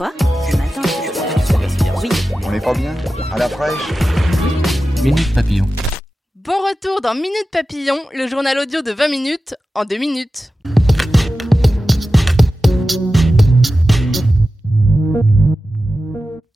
Quoi Ce matin Oui. On n'est pas bien À la fraîche Minute Papillon. Bon retour dans Minute Papillon, le journal audio de 20 minutes en 2 minutes.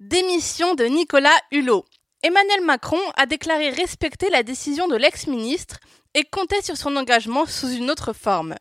Démission de Nicolas Hulot. Emmanuel Macron a déclaré respecter la décision de l'ex-ministre et comptait sur son engagement sous une autre forme.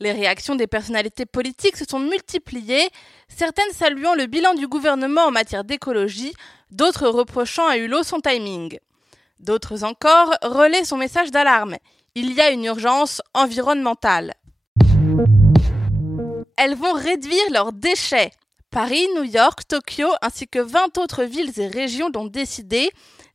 Les réactions des personnalités politiques se sont multipliées, certaines saluant le bilan du gouvernement en matière d'écologie, d'autres reprochant à Hulot son timing. D'autres encore relaient son message d'alarme. Il y a une urgence environnementale. Elles vont réduire leurs déchets. Paris, New York, Tokyo ainsi que 20 autres villes et régions l'ont décidé.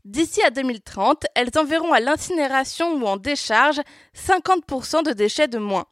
D'ici à 2030, elles enverront à l'incinération ou en décharge 50% de déchets de moins.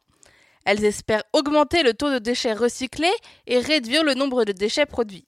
Elles espèrent augmenter le taux de déchets recyclés et réduire le nombre de déchets produits.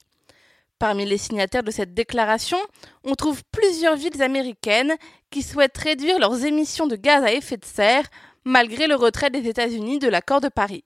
Parmi les signataires de cette déclaration, on trouve plusieurs villes américaines qui souhaitent réduire leurs émissions de gaz à effet de serre malgré le retrait des États-Unis de l'accord de Paris.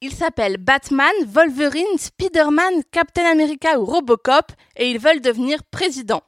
Ils s'appellent Batman, Wolverine, Spider-Man, Captain America ou Robocop et ils veulent devenir présidents.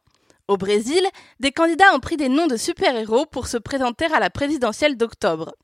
Au Brésil, des candidats ont pris des noms de super-héros pour se présenter à la présidentielle d'octobre.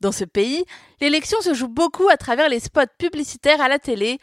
Dans ce pays, l'élection se joue beaucoup à travers les spots publicitaires à la télé.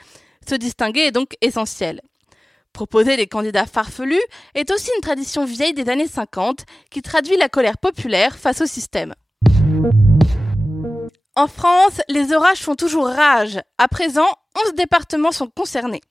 Se distinguer est donc essentiel. Proposer des candidats farfelus est aussi une tradition vieille des années 50 qui traduit la colère populaire face au système. En France, les orages font toujours rage. À présent, 11 départements sont concernés.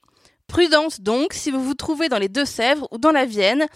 Prudence donc si vous vous trouvez dans les Deux-Sèvres ou dans la Vienne,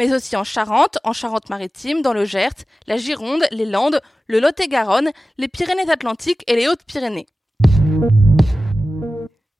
mais aussi en Charente, en Charente-Maritime, dans le Gers, la Gironde, les Landes, le Lot-et-Garonne, les Pyrénées-Atlantiques et les Hautes-Pyrénées.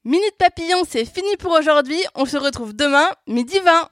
Minute Papillon, c'est fini pour aujourd'hui. On se retrouve demain, midi 20.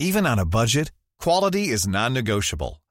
Even on a budget, quality is non-negotiable.